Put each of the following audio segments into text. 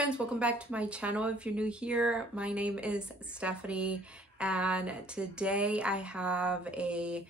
friends, welcome back to my channel. If you're new here, my name is Stephanie and today I have a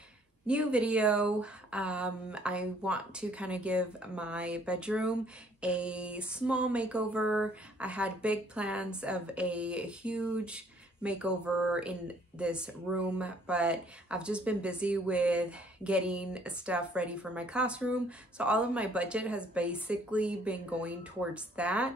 new video. Um, I want to kind of give my bedroom a small makeover. I had big plans of a huge makeover in this room, but I've just been busy with getting stuff ready for my classroom. So all of my budget has basically been going towards that.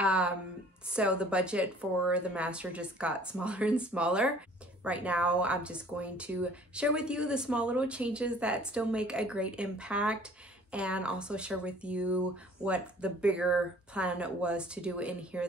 Um, so the budget for the master just got smaller and smaller. Right now, I'm just going to share with you the small little changes that still make a great impact and also share with you what the bigger plan was to do in here.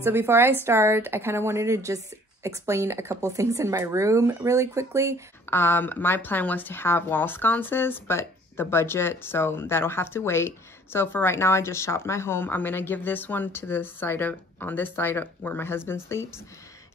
So before I start, I kind of wanted to just explain a couple things in my room really quickly. Um, my plan was to have wall sconces, but the budget, so that'll have to wait. So for right now, I just shopped my home. I'm gonna give this one to the side of, on this side of where my husband sleeps.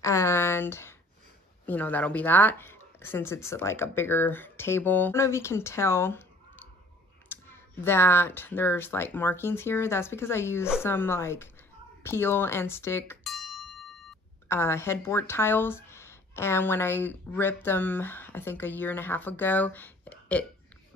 And, you know, that'll be that since it's like a bigger table. I don't know if you can tell that there's like markings here. That's because I used some like peel and stick uh, headboard tiles. And when I ripped them, I think a year and a half ago,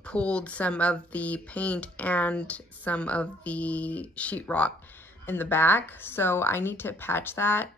pulled some of the paint and some of the sheetrock in the back. So I need to patch that.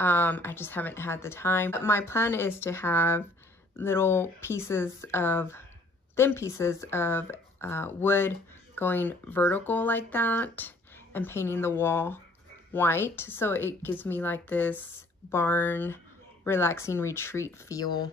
Um, I just haven't had the time. But my plan is to have little pieces of, thin pieces of uh, wood going vertical like that and painting the wall white. So it gives me like this barn relaxing retreat feel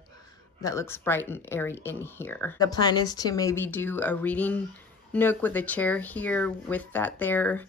that looks bright and airy in here. The plan is to maybe do a reading nook with a chair here with that there.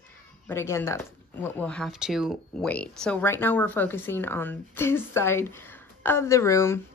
But again, that's what we'll have to wait. So right now we're focusing on this side of the room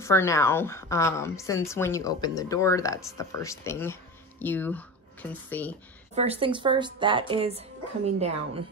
for now. Um, since when you open the door, that's the first thing you can see. First things first, that is coming down.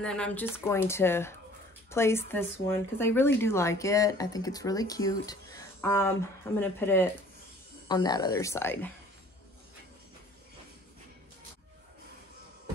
And then I'm just going to place this one because I really do like it. I think it's really cute. Um, I'm going to put it on that other side. I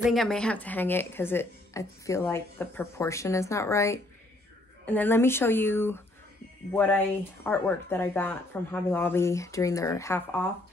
think I may have to hang it because it I feel like the proportion is not right. And then let me show you what I artwork that I got from Hobby Lobby during their half off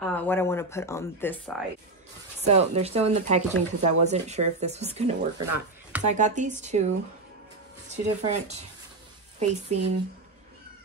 uh, what I want to put on this side. So they're still in the packaging because I wasn't sure if this was going to work or not. So I got these two, two different facing.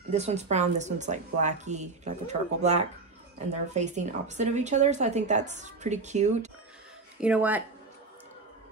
This one's brown, this one's like blacky, like a charcoal black. And they're facing opposite of each other. So I think that's pretty cute. You know what?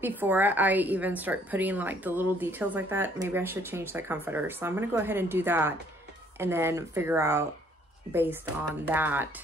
Before I even start putting like the little details like that, maybe I should change the comforter. So I'm going to go ahead and do that and then figure out based on that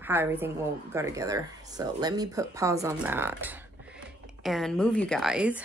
how everything will go together. So let me put pause on that and move you guys.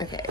Okay,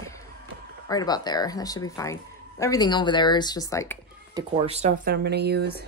right about there. That should be fine. Everything over there is just like decor stuff that I'm gonna use.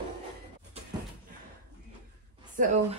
So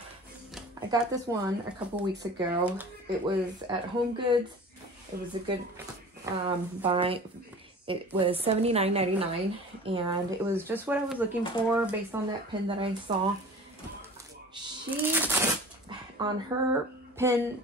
I got this one a couple weeks ago. It was at Home Goods. It was a good um, buy, it was $79.99 and it was just what I was looking for based on that pin that I saw. She, on her pin,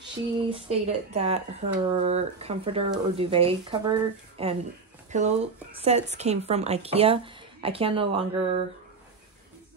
she stated that her comforter or duvet cover and pillow sets came from Ikea. Ikea no longer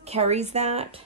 carries that.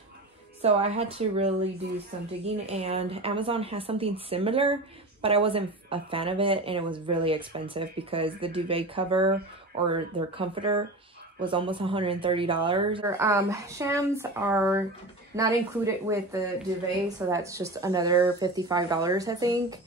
So I had to really do some digging and Amazon has something similar but I wasn't a fan of it and it was really expensive because the duvet cover or their comforter was almost $130. Um, shams are not included with the duvet, so that's just another $55, I think,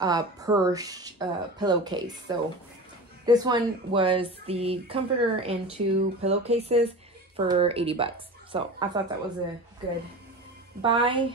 uh, per uh, pillowcase. So this one was the comforter and two pillowcases for 80 bucks. So I thought that was a good buy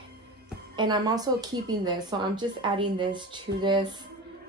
and I'm also keeping this so I'm just adding this to this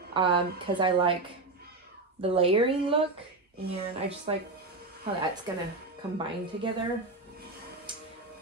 because um, I like the layering look and I just like how that's gonna combine together.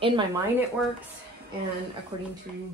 In my mind it works and according to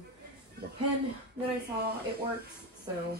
the pen that I saw it works so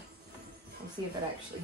I'll see if it actually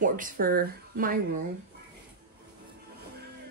works for my room.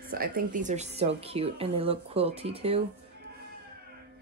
So I think these are so cute and they look quilty too.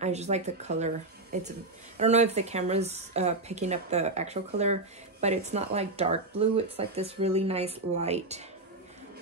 I just like the color. It's, I don't know if the camera's uh, picking up the actual color, but it's not like dark blue. It's like this really nice light,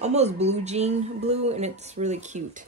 almost blue jean blue, and it's really cute.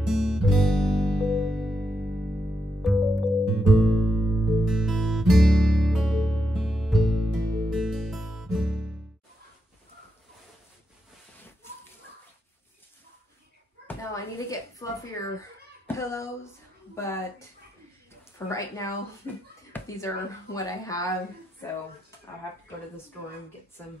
These are what I have. So I'll have to go to the store and get some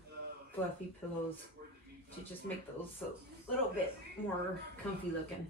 fluffy pillows to just make those a little bit more comfy looking.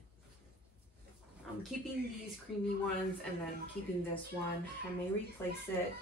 I'm keeping these creamy ones and then keeping this one. I may replace it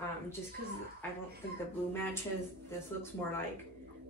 um, just because I don't think the blue matches. This looks more like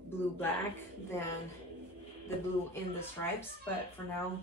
blue black than the blue in the stripes, but for now,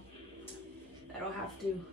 that'll have to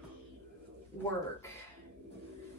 work.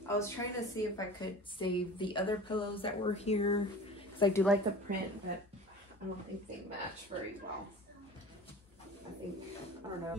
I was trying to see if I could save the other pillows that were here, because I do like the print, but I don't think they match very well. I think, I don't know.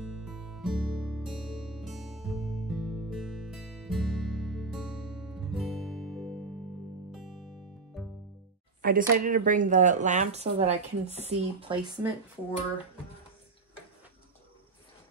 I decided to bring the lamp so that I can see placement for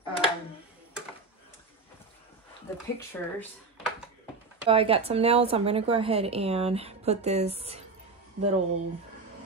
um, the pictures. So I got some nails. I'm going to go ahead and put this little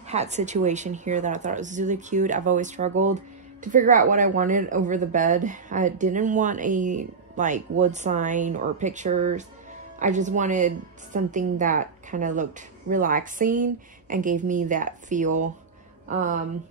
hat situation here that I thought was really cute. I've always struggled to figure out what I wanted over the bed. I didn't want a like wood sign or pictures. I just wanted something that kind of looked relaxing and gave me that feel um,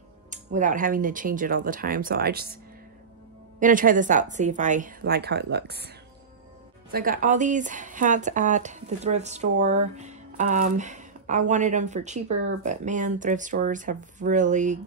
without having to change it all the time. So I just gonna try this out, see if I like how it looks. So I got all these hats at the thrift store. Um, I wanted them for cheaper, but man, thrift stores have really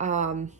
um,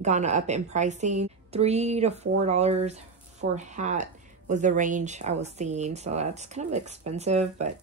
gone up in pricing. Three to four dollars for hat was the range I was seeing. So that's kind of expensive, but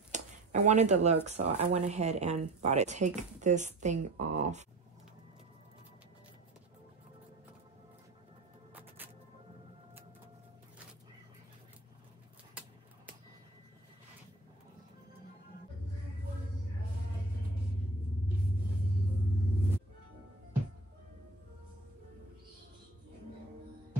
I wanted the look, so I went ahead and bought it. Take this thing off.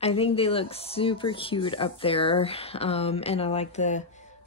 I think they look super cute up there. Um, and I like the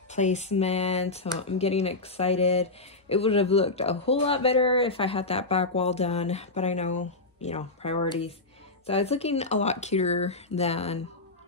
placement. So I'm getting excited. It would have looked a whole lot better if I had that back wall done. But I know, you know, priorities. So it's looking a lot cuter than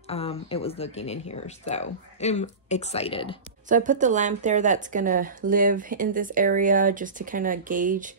um, it was looking in here. So I'm excited. So I put the lamp there that's to live in this area just to kind of gauge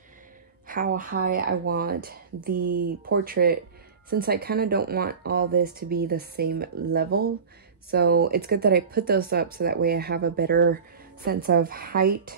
how high I want the portrait since I kind of don't want all this to be the same level. So it's good that I put those up so that way I have a better sense of height.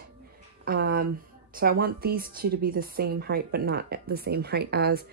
Um, so I want these two to be the same height, but not the same height as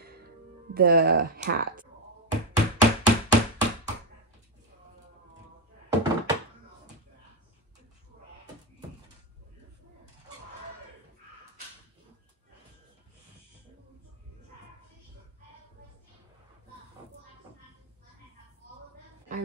the hat.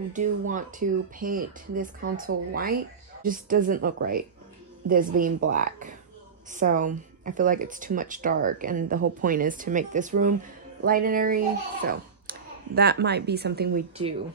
Do want to paint this console white. just doesn't look right, this being black. So I feel like it's too much dark and the whole point is to make this room light and airy. So that might be something we do.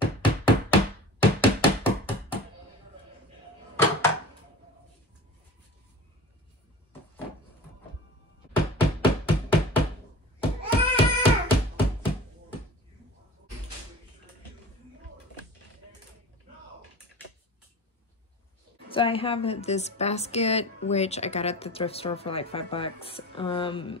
So I have this basket, which I got at the thrift store for like five bucks. Um,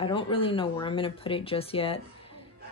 I don't really know where I'm going to put it just yet.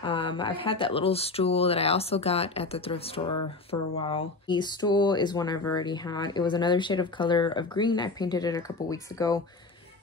Um, I've had that little stool that I also got at the thrift store for a while. The stool is one I've already had. It was another shade of color of green. I painted it a couple weeks ago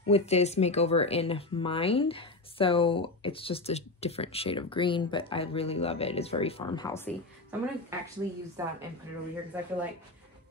with this makeover in mind. So it's just a different shade of green, but I really love it. It's very farmhousey. So I'm going to actually use that and put it over here because I feel like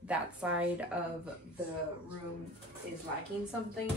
that side of the room is lacking something.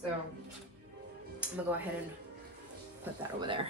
So I'm gonna go ahead and put that over there.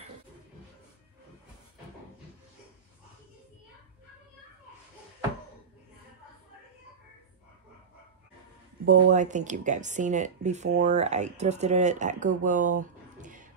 bowl. I think you guys seen it before. I thrifted it at Goodwill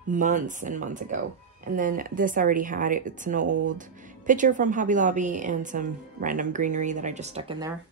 months and months ago. And then this I already had it. It's an old picture from Hobby Lobby and some random greenery that I just stuck in there.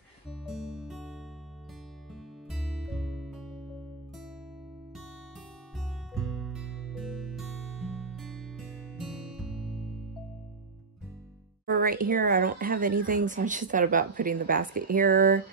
For right here, I don't have anything, so I just thought about putting the basket here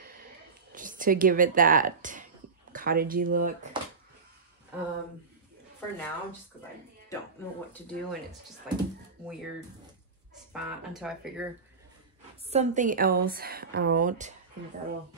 just to give it that cottagey look. Um, for now, just because I don't know what to do and it's just like weird spot until I figure something else out. I think that'll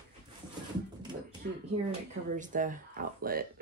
look cute here and it covers the outlet.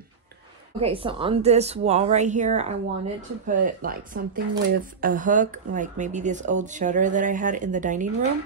Okay, so on this wall right here, I wanted to put like something with a hook, like maybe this old shutter that I had in the dining room,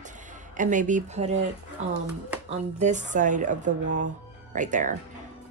and maybe put it um, on this side of the wall right there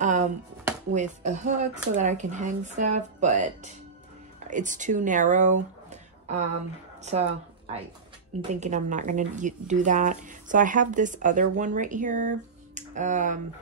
um, with a hook so that I can hang stuff, but it's too narrow. Um, so I, I'm thinking I'm not to do that. So I have this other one right here. Um,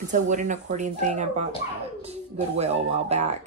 it's a wooden accordion thing I bought at Goodwill a while back.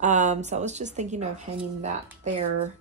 Um, so I was just thinking of hanging that there.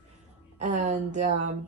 And, um,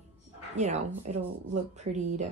you know, it'll look pretty to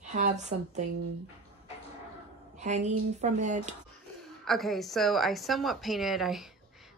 have something hanging from it. Okay, so I somewhat painted. I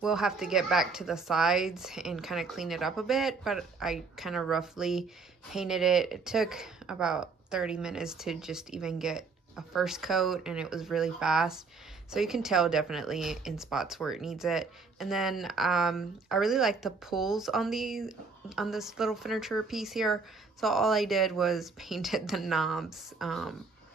will have to get back to the sides and kind of clean it up a bit, but I kind of roughly painted it. It took about 30 minutes to just even get a first coat and it was really fast. So you can tell definitely in spots where it needs it. And then um, I really like the pulls on the on this little furniture piece here. So all I did was painted the knobs um,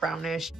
brownish.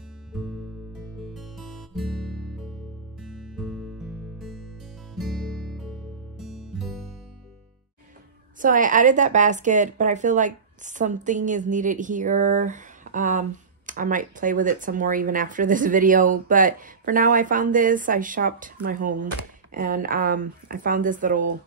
So I added that basket, but I feel like something is needed here. Um, I might play with it some more even after this video, but for now I found this. I shopped my home and um, I found this little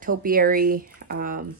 topiary um,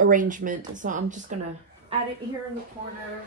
arrangement. So I'm just going to add it here in the corner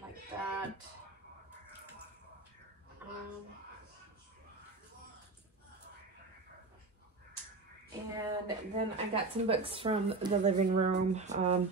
like that. Um, And then I got some books from the living room. Um,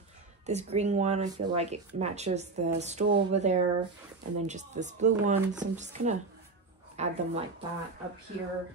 this green one, I feel like it matches the stool over there. And then just this blue one. So I'm just going to add them like that up here.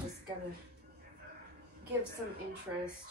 Just going to give some interest.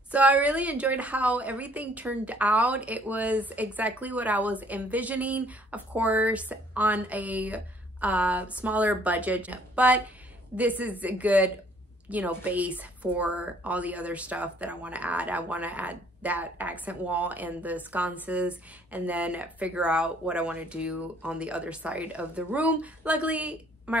So I really enjoyed how everything turned out. It was exactly what I was envisioning, of course, on a uh, smaller budget, but this is a good you know, base for all the other stuff that I want to add. I want to add that accent wall and the sconces and then figure out what I want to do on the other side of the room. Luckily, my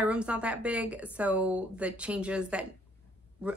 room's not that big, so the changes that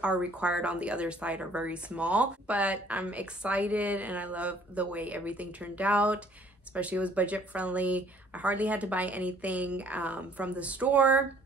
are required on the other side are very small, but I'm excited and I love the way everything turned out, especially it was budget friendly. I hardly had to buy anything um, from the store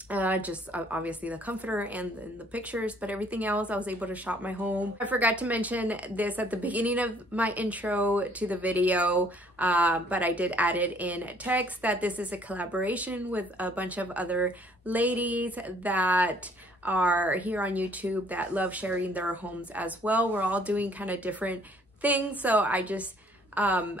uh, just obviously the comforter and, and, the pictures, but everything else I was able to shop my home. I forgot to mention this at the beginning of my intro to the video, uh, but I did add it in text that this is a collaboration with a bunch of other ladies that are here on YouTube that love sharing their homes as well. We're all doing kind of different things, so I just um,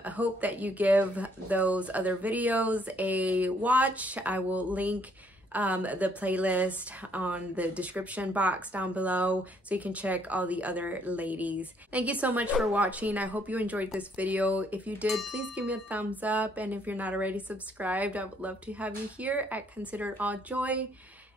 hope that you give those other videos a watch. I will link um, the playlist on the description box down below so you can check all the other ladies. Thank you so much for watching. I hope you enjoyed this video. If you did, please give me a thumbs up. And if you're not already subscribed, I would love to have you here at Consider It All Joy.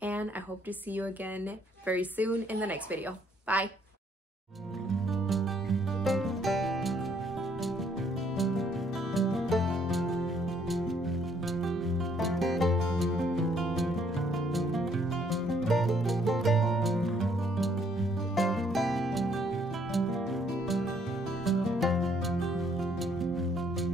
And I hope to see you again very soon in the next video. Bye.